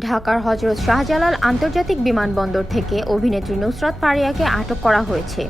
ঢাকার হজরত শাহজালাল আন্তর্জাতিক বিমানবন্দর থেকে অভিনেত্রী নুসরাত পারিয়াকে আটক করা হয়েছে।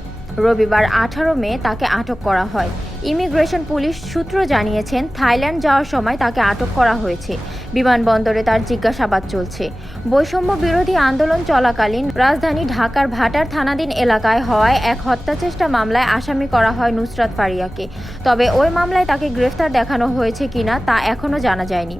রবিবার আঠারো মে তাকে আটক করা হয়। ইমিগ্রেশন পুলিশ সূত্র জানিয়েছেন, থাইল্যান্ড যাওয়ার সময় তাকে আটক করা হয়েছে। বিমানবন্দরে তার জিজ্ঞাসাবাদ চলছে। বৈষম্য বিরোধী আন্দোলন চলাকালীন রাজধানী ঢাকার ভাটার থানাধীন এলাকায় হওয়ায় এক হত্যাচেষ্টা মামলায় আসামি করা হয় নুসরাত ফারিয়াকে। তবে ওই মামলায় তাকে গ্রেফতার দেখানো হয়েছে কিনা তা এখনও জানা যায়নি।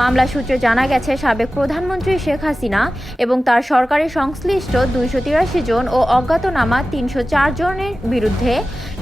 মামলা সূত্রে জানা গেছে, সাবেক প্রধানমন্ত্রী শেখ হাসিনা এবং তার সরকারি সংশ্লিষ্ট দুইশো তিরাশি জন ও অজ্ঞাতনামা তিনশো চার জনের বিরুদ্ধে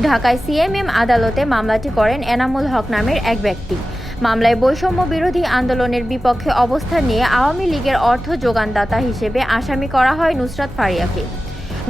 ঢাকায় সিএমএম আদালতে মামলাটি করেন এনামুল হক নামের এক ব্যক্তি। মামলায় বৈষম্য বিরোধী আন্দোলনের বিপক্ষে অবস্থান নিয়ে আওয়ামী লীগের অর্থ যোগানদাতা হিসেবে আসামি করা হয় নুসরাত ফারিয়াকে।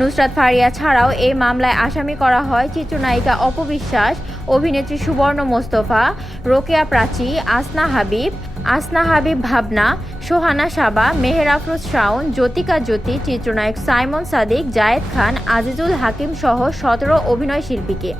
নুসরাত ফারিয়া ছাড়াও এই মামলায় আসামি করা হয় চিত্রনায়িকা অপবিশ্বাস, অভিনেত্রী সুবর্ণ মোস্তফা, রোকেয়া প্রাচী, আসনা হাবিব আসনা হাবিব ভাবনা, সোহানা সাবা, মেহের আফরোজ শাওন, জ্যোতিকা জ্যোতি, চিত্রনায়ক সাইমন সাদিক, জায়েদ খান, আজিজুল হাকিম সহ সতেরো অভিনয় শিল্পীকে।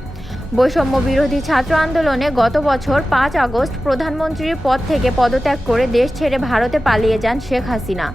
বৈষম্য বিরোধী ছাত্র আন্দোলনে গত বছর পাঁচ আগস্ট প্রধানমন্ত্রীর পদ থেকে পদত্যাগ করে দেশ ছেড়ে ভারতে পালিয়ে যান শেখ হাসিনা।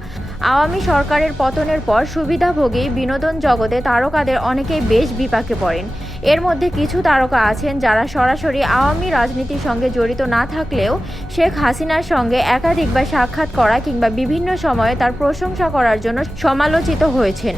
আওয়ামী সরকারের পতনের পর সুবিধাভোগী বিনোদন জগতে তারকাদের অনেকেই বেশ বিপাকে পড়েন। এর মধ্যে কিছু তারকা আছেন যারা সরাসরি আওয়ামী রাজনীতির সঙ্গে জড়িত না থাকলেও শেখ হাসিনার সঙ্গে একাধিকবার সাক্ষাৎ করা কিংবা বিভিন্ন সময়ে তার প্রশংসা করার জন্য সমালোচিত হয়েছেন।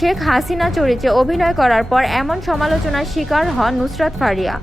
শেখ হাসিনা চরিত্রে অভিনয় করার পর এমন সমালোচনার শিকার হন নুসরাত ফারিয়া।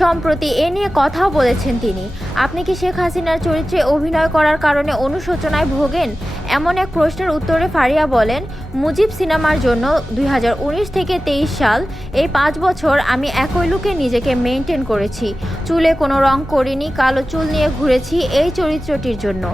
সম্প্রতি এ নিয়ে কথাও বলেছেন তিনি। আপনি কি শেখ হাসিনার চরিত্রে অভিনয় করার কারণে অনুশোচনায় ভোগেন? এমন এক প্রশ্নের উত্তরে ফারিয়া বলেন, মুজিব সিনেমার জন্য দুই হাজার উনিশ থেকে তেইশ সাল, এই পাঁচ বছর আমি একই লুকে নিজেকে মেনটেন করেছি। চুলে কোনো রং করিনি, কালো চুল নিয়ে ঘুরেছি এই চরিত্রটির জন্য।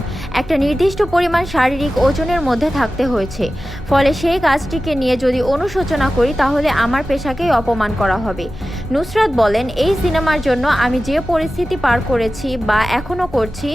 একটা নির্দিষ্ট পরিমাণ শারীরিক ওজনের মধ্যে থাকতে হয়েছে। ফলে সেই কাজটিকে নিয়ে যদি অনুশোচনা করি, তাহলে আমার পেশাকেই অপমান করা হবে। নুসরাত বলেন, এই সিনেমার জন্য আমি যে পরিস্থিতি পার করেছি বা এখনও করছি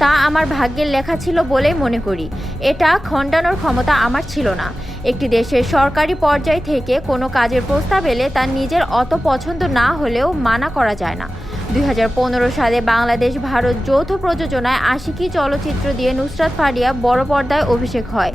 তা আমার ভাগ্যের লেখা ছিল বলেই মনে করি। এটা খণ্ডানোর ক্ষমতা আমার ছিল না। একটি দেশের সরকারি পর্যায় থেকে কোনো কাজের প্রস্তাব এলে তার নিজের অত পছন্দ না হলেও মানা করা যায় না। দুই হাজার পনেরো সালে বাংলাদেশ ভারত যৌথ প্রযোজনায় আশিকি চলচ্চিত্র দিয়ে নুসরাত ফারিয়া বড় পর্দায় অভিষেক হয়।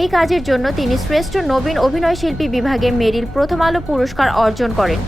এই কাজের জন্য তিনি শ্রেষ্ঠ নবীন অভিনয়শিল্পী বিভাগে মেরিল প্রথম আলো পুরস্কার অর্জন করেন।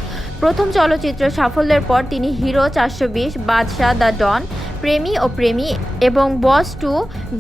প্রথম চলচ্চিত্র সাফল্যের পর তিনি হিরো চারশো বিশ, বাদশাহ দ্য ডন প্রেমী ও প্রেমী এবং boss two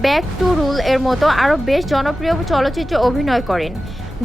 back to rule এর মতো আরও বেশ জনপ্রিয় চলচ্চিত্রে অভিনয় করেন।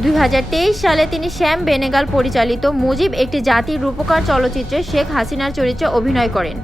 দুই হাজার তেইশ সালে তিনি শ্যাম বেনেগাল পরিচালিত মুজিব একটি জাতির রূপকার চলচ্চিত্রে শেখ হাসিনার চরিত্রে অভিনয় করেন।